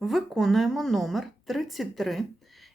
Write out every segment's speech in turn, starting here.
Виконуємо номер 33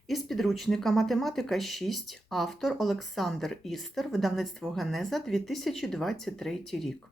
із підручника Математика 6, автор Олександр Істер, видавництво Генеза 2023 рік.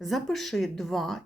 Запиши два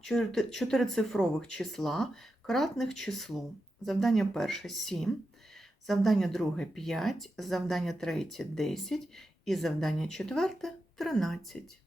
чотирицифрових числа кратних числу. Завдання перше 7, завдання друге 5, завдання третє 10 і завдання четверте 13.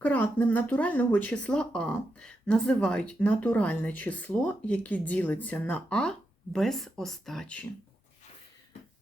Кратним натурального числа А називають натуральне число, яке ділиться на А без остачі.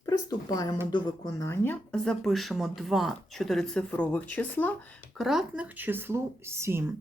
Приступаємо до виконання. Запишемо два чотирицифрових числа, кратних числу 7.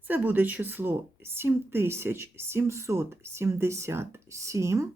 Це буде число 7777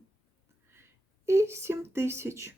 і 7000.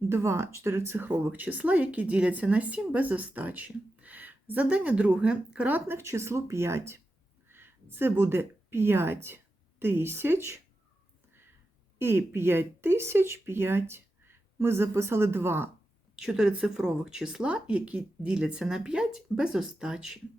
Два чотирицифрових числа, які діляться на 7 без остачі. Задання друге кратних числу 5. Це буде 5 тисяч і 5 тисяч 5. Ми записали два чотирицифрових числа, які діляться на 5 без остачі.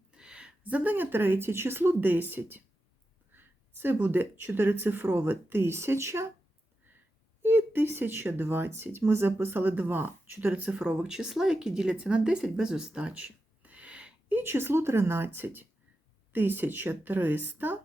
Задання третє число 10. Це буде чотирицифрове 1000 і 1020. Ми записали два чотирицифрових числа, які діляться на 10 без остачі. І число 13. 1300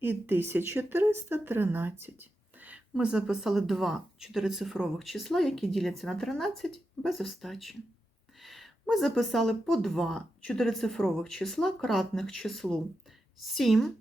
і 1313. Ми записали два чотирицифрових числа, які діляться на 13 без остачі. Ми записали по два чотирицифрових числа кратних числу 7,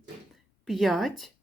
5,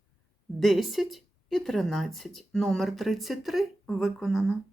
10 і 13. Номер 33 виконано.